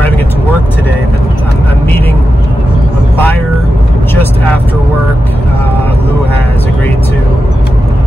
driving it to work today, but I'm, I'm meeting a buyer just after work uh, who has agreed to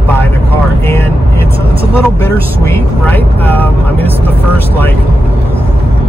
buy the car. And it's, it's a little bittersweet, right? Um, I mean, this is the first, like,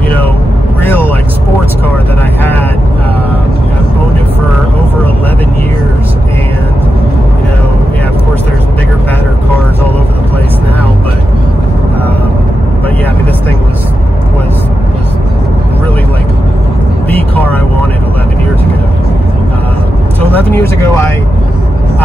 you know, real, like, sports car that I had.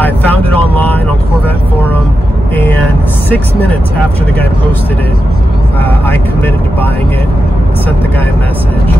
I found it online on Corvette Forum, and six minutes after the guy posted it, uh, I committed to buying it. Sent the guy a message,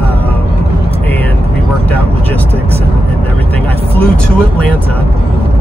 um, and we worked out logistics and, and, everything. I flew to Atlanta.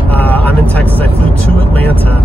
Uh, I'm in Texas. I flew to Atlanta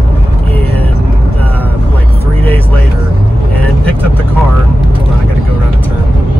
in uh, like three days later and picked up the car. Hold on, I got to go around a turn.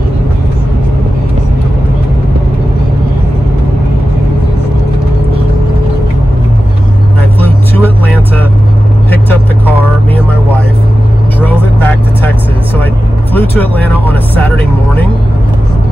to Atlanta, picked up the car, me and my wife, drove it back to Texas. So I flew to On a Saturday morning,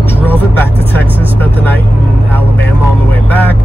drove it back to Texas, spent the night in Alabama on the way back,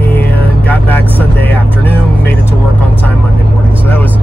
and got back Sunday afternoon, made it to work on time Monday morning. So that was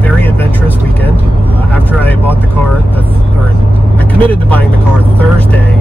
very adventurous weekend. Uh, after I bought the car, the, or I committed to buying the car Thursday,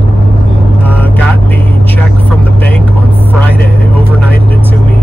uh, got the check from the bank on Friday. They overnighted it to me,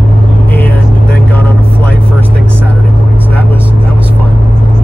and then got on a flight first thing Saturday morning. So that was that was fun.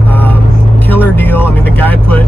Um, killer deal. I mean, the guy put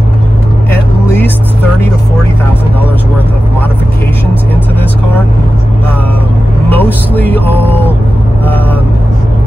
at least thirty to forty thousand dollars worth of modifications into this car. Um, mostly all um,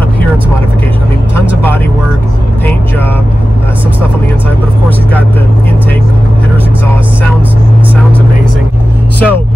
appearance modification. I mean, tons of body work, paint job, uh, some stuff on the inside. But of course, he's got the intake, headers, exhaust. Sounds sounds amazing. So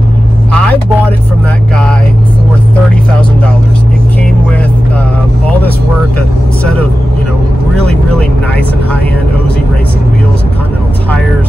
I bought it from that guy for thirty thousand dollars. It came with um, all this work, a set of you know really really nice and high end OZ racing wheels and Continental tires.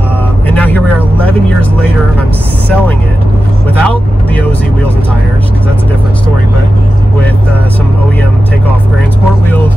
Um, and now here we are, 11 years later, and I'm selling it without the OZ wheels and tires because that's a different story, but with uh, some OEM takeoff Grand Sport wheels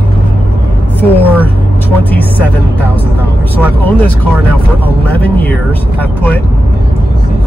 for $27,000. So I've owned this car now for 11 years. I've put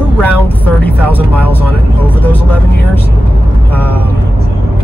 around 30,000 miles on it over those 11 years. Um,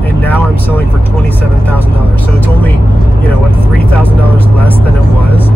and now I'm selling for $27,000. So it's only, you know, what, $3,000 less than it was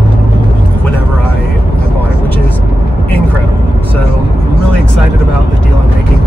whenever I, I bought it, which is incredible. So I'm really excited about the deal I'm making.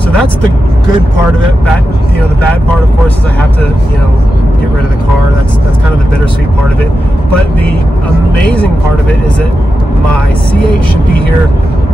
So that's the good part of it. Bad, you know, the bad part, of course, is I have to, you know, rid of the car. That's that's kind of the bittersweet part of it. But the amazing part of it is that my C8 should be here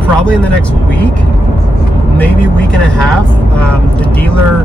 probably in the next week, maybe week and a half. Um, the dealer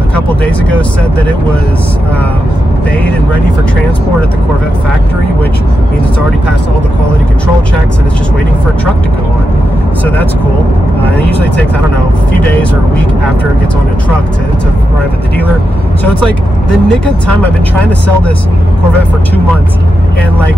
a couple days ago said that it was um, bayed and ready for transport at the Corvette factory, which means it's already passed all the quality control checks and it's just waiting for a truck to go on. So that's cool. Uh, and it usually takes, I don't know, a few days or a week after it gets on a truck to, to arrive at the dealer. So it's like the nick of time. I've been trying to sell this Corvette for two months and like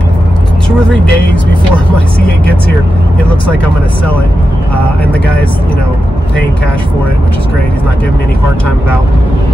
two or three days before my C8 gets here, it looks like I'm going to sell it. Uh, and the guy's, you know, paying cash for it, which is great. He's not giving me any hard time about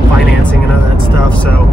financing and all that stuff. So,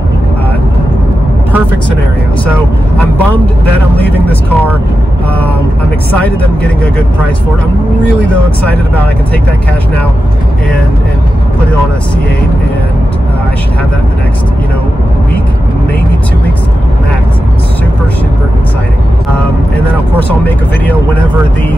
perfect scenario. So, I'm bummed that I'm leaving this car. Um, I'm excited that I'm getting a good price for it. I'm really, though, excited about I can take that cash now and, and put it on a C8, and uh, I should have that in the next, you know, week, maybe two weeks max. Super, super exciting. Um, and then, of course, I'll make a video whenever the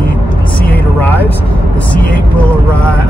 C8 arrives. The C8 will arrive,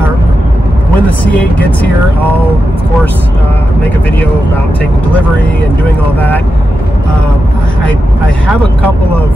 or when the C8 gets here, I'll, of course, uh, make a video about taking delivery and doing all that. Um, I, I have a couple of,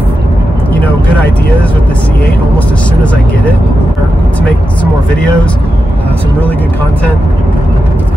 you know, good ideas with the C8 almost as soon as I get it to make some more videos, uh, some really good content.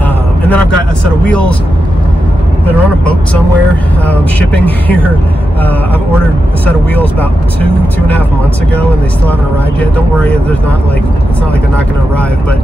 Um, and then I've got a set of wheels that are on a boat somewhere um, shipping here. Uh, I've ordered a set of wheels about two, two and a half months ago, and they still haven't arrived yet. Don't worry, there's not like it's not like they're not going to arrive, but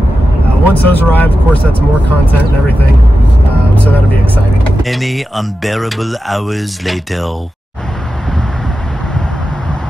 uh, once those arrive, of course, that's more content and everything. Um, so that'll be exciting. Any unbearable hours later.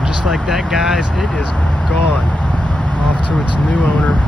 Just like that, guys, it is gone off to its new owner.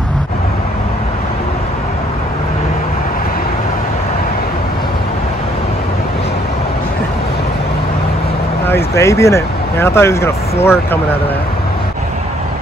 now he's babying it. Man, I thought he was gonna floor it coming out of that.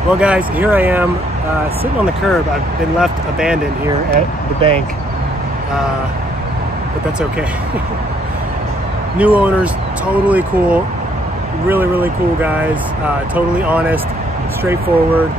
Well guys, here I am uh, sitting on the curb. I've been left abandoned here at the bank, uh, but that's okay. New owners, totally cool. Really, really cool guys. Uh, totally honest, straightforward.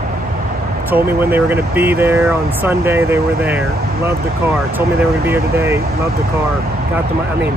Told me when they were going to be there on Sunday, they were there. Loved the car. Told me they were to be here today. Loved the car. Got them. I mean,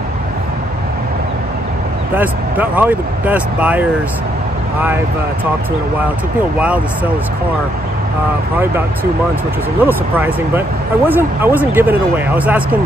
best, probably the best buyers I've uh, talked to in a while. It took me a while to sell this car. Uh, probably about two months, which was a little surprising, but I wasn't I wasn't giving it away. I was asking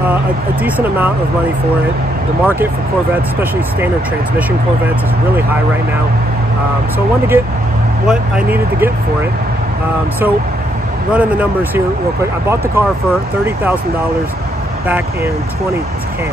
uh, a, a, decent amount of money for it. The market for Corvettes, especially standard transmission Corvettes, is really high right now. Um, so I wanted to get what I needed to get for it. Um, so running the numbers here real quick, I bought the car for $30,000 back in 2010.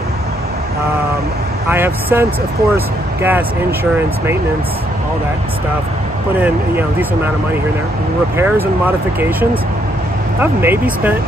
Um, I have since, of course, gas, insurance, maintenance, all that stuff, put in you know a decent amount of money here and there. Repairs and modifications, I've maybe spent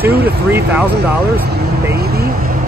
two to three thousand dollars, maybe.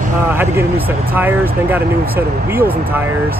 Uh, had to get a new set of tires, then got a new set of wheels and tires,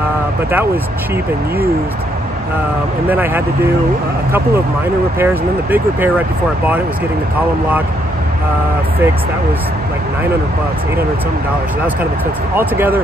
uh, but that was cheap and used. Um, and then I had to do a couple of minor repairs, and then the big repair right before I bought it was getting the column lock uh, fixed. That was like 900 bucks, 800 something dollars. So that was kind of expensive. Altogether,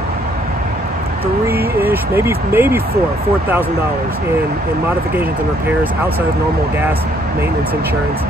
three-ish, maybe maybe four, four thousand dollars in in modifications and repairs outside of normal gas maintenance insurance.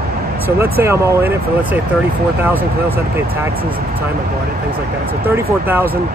So let's say I'm all in it for let's say 34,000 because I also had to pay taxes at the time I bought it, things like that. So 34,000.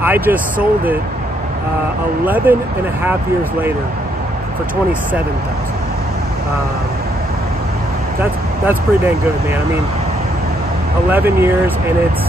I just sold it uh, 11 and a half years later for 27,000. Um, that's that's pretty dang good, man. I mean, 11 years and its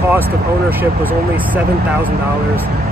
cost of ownership was only seven thousand dollars. Um,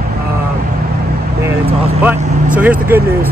man, it's awesome. But so here's the good news.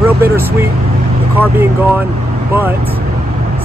Real bittersweet, the car being gone, but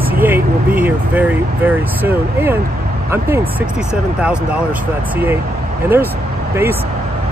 C8 will be here very, very soon. And I'm paying $67,000 for that C8. And there's base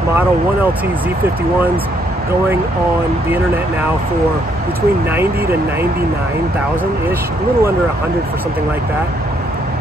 model 1LT Z51s going on the internet now for between 90 to 99,000 ish, a little under 100 for something like that.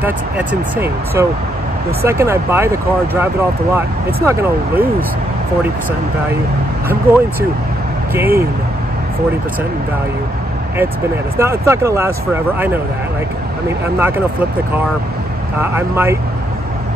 That's that's insane. So the second I buy the car, drive it off the lot, it's not going to lose 40% in value. I'm going to gain 40% in value. It's bananas. Now it's not going to last forever. I know that. Like, I mean, I'm not going to flip the car. Uh, I might,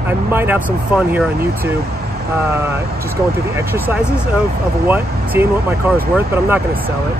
I might have some fun here on YouTube uh, just going through the exercises of, of what, seeing what my car is worth, but I'm not going to sell it.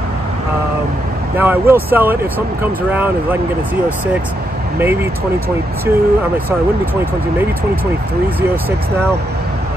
Um, now I will sell it if something comes around and if I can get a Z06, maybe 2022, I'm sorry, it wouldn't be 2022, maybe 2023 Z06 now,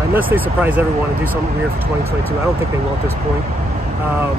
unless they surprise everyone and do something weird for 2022. I don't think they will at this point. Um,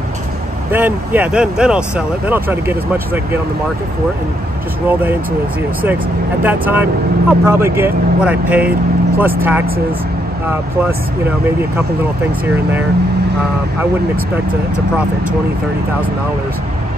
then, yeah, then then I'll sell it. Then I'll try to get as much as I can get on the market for it and just roll that into a Z06. At that time, I'll probably get what I paid plus taxes uh, plus you know maybe a couple little things here and there. Um, I wouldn't expect to, to profit twenty, thirty thousand dollars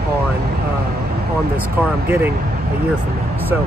on uh, on this car I'm getting a year from now. So,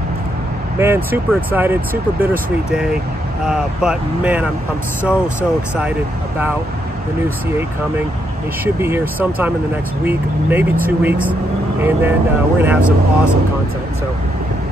man, super excited, super bittersweet day. Uh, but man, I'm I'm so so excited about the new C8 coming. It should be here sometime in the next week, maybe two weeks, and then uh, we're gonna have some awesome content. So,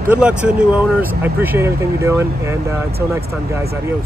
good luck to the new owners. I appreciate everything you're doing, and uh, until next time, guys, adios.